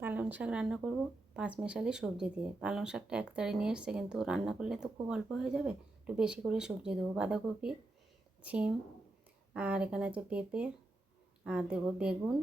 পালং শাক রান্না করব, পাঁচ মেশালি সবজি দিয়ে। পালং শাকটা এক তাড়ে নিয়ে এসছে, কিন্তু রান্না করলে তো খুব অল্প হয়ে যাবে। একটু বেশি করে সবজি দেবো, বাঁধাকপি, ছিম, আর এখানে আছে পেঁপে, আর দেবো বেগুন,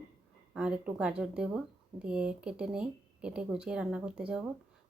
আর একটু গাজর দেবো। দিয়ে কেটে নেই, কেটে গুছিয়ে রান্না করতে যাব।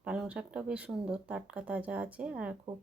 পালং শাকটাও বেশ সুন্দর, টাটকা তাজা আছে, আর খুব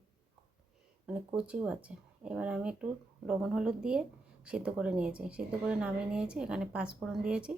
মানে কচিও আছে। এবার আমি একটু লবণ হলুদ দিয়ে সিদ্ধ করে নিয়েছি। সিদ্ধ করে নামিয়ে নিয়েছি, এখানে পাঁচফোড়ন দিয়েছি।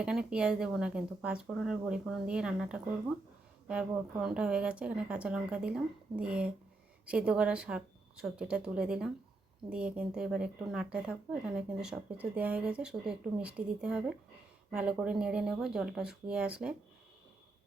এখানে পেঁয়াজ দেবো না কিন্তু, পাঁচফোড়ন আর বড়ি ফোড়ন দিয়ে রান্নাটা করব। এবার ফোড়নটা হয়ে গেছে, এখানে কাঁচা লঙ্কা দিলাম, দিয়ে সিদ্ধ করা শাক সবজিটা তুলে দিলাম। দিয়ে কিন্তু এবার একটু নাড়তে থাকব, এখানে কিন্তু সব কিছু দেওয়া হয়ে গেছে, শুধু একটু মিষ্টি দিতে হবে। ভালো করে নেড়ে নেব, জলটা শুকিয়ে আসলে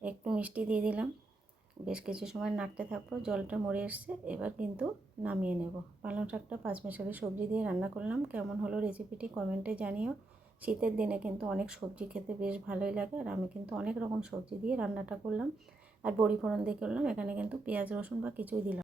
একটু মিষ্টি দিয়ে দিলাম। বেশ কিছু সময় নাড়তে থাকব, জলটা মরে এসছে, এবার কিন্তু নামিয়ে নেব। পালং শাকটা পাঁচ মিশালি সবজি দিয়ে রান্না করলাম। কেমন হলো রেসিপিটি কমেন্টে জানিও। শীতের দিনে কিন্তু অনেক সবজি খেতে বেশ ভালোই লাগে, আর আমি কিন্তু অনেক রকম সবজি দিয়ে রান্নাটা করলাম। আর বড়ি ফোড়ন দিয়ে করলাম, এখানে কিন্তু পেঁয়াজ, রসুন বা কিছুই দিলাম